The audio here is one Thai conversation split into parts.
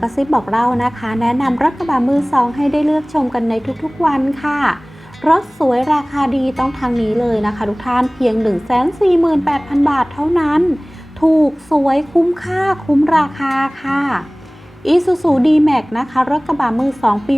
กระซิบบอกเรานะคะ แนะนำรถกระบะมือสองให้ได้เลือกชมกันในทุกๆวันค่ะ รถสวยราคาดีต้องทางนี้เลยนะคะ ทุกท่านเพียง 148,000 บาทเท่านั้น ถูกสวยคุ้มค่าคุ้มราคาค่ะ Isuzu D-Max นะคะ รถกระบะมือ2ปี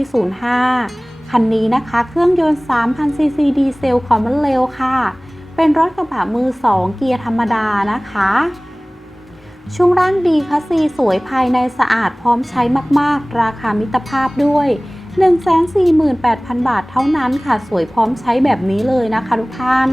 05 คันนี้นะคะ เครื่องยนต์ 3,000 ซีซีดีเซลของมันเร็วค่ะ เป็นรถกระบะมือ2เกียร์ธรรมดานะคะ ช่วงร่างดีคัสซีสวยภายในสะอาดพร้อมใช้มาก ๆ ราคามิตรภาพด้วย 148,000 บาทเท่านั้นค่ะ สวยพร้อมใช้แบบนี้เลยนะคะทุกท่าน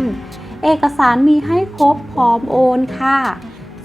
เอกสารมีให้ครบพร้อมโอนค่ะ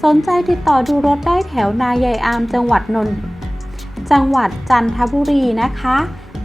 สนใจติดต่อดูรถได้แถวนายายอามจังหวัดนนท์จังหวัดจันทบุรีนะคะ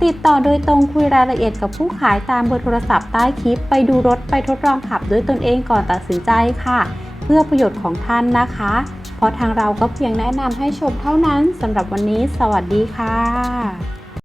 ติดต่อโดยตรงคุยรายละเอียดกับผู้ขายตามเบอร์โทรศัพท์ใต้คลิป ไปดูรถไปทดลองขับด้วยตนเองก่อนตัดสินใจค่ะ เพื่อประโยชน์ของท่านนะคะ เพราะทางเราก็เพียงแนะนำให้ชมเท่านั้นสำหรับวันนี้ สวัสดีค่ะ